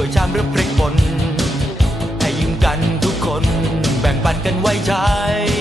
ถ้วยชามหรือพริกป่นให้ยืมกันทุกคน แบ่งปันกันไว้ใช้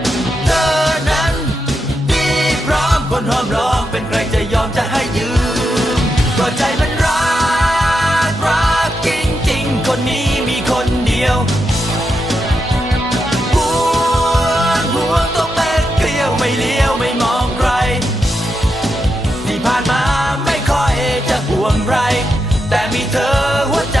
แต่มีเธอหัวใจ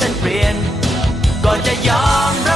ฉันเปลี่ยน ก็จะยอมรับ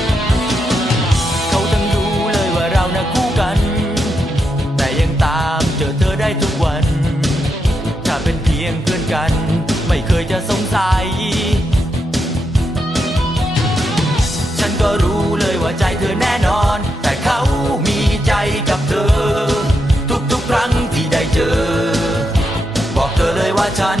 ฉัน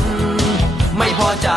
ไม่พอใจ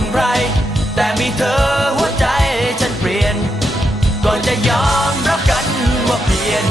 งไร แต่มีเธอหัวใจฉันเปลี่ยนก่อนจะยอมรับกันว่าเปลี่ยน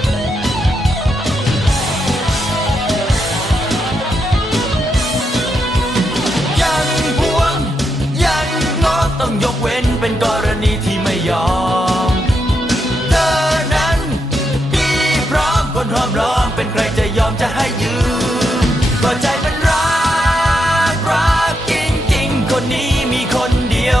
นนี้มีคนเดียว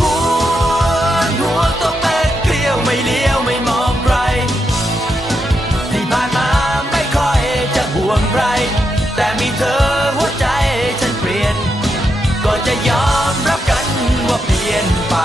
ปวดหัวต้องแปกเกลียวไม่เลี้ยวไม่มองใคร ที่ผ่านมาไม่ค่อยจะห่วงใคร แต่มีเธอหัวใจฉันเปลี่ยน ก็จะยอมรับกันว่าเปลี่ยนไป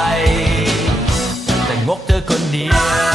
แต่งกเธอคนเดียว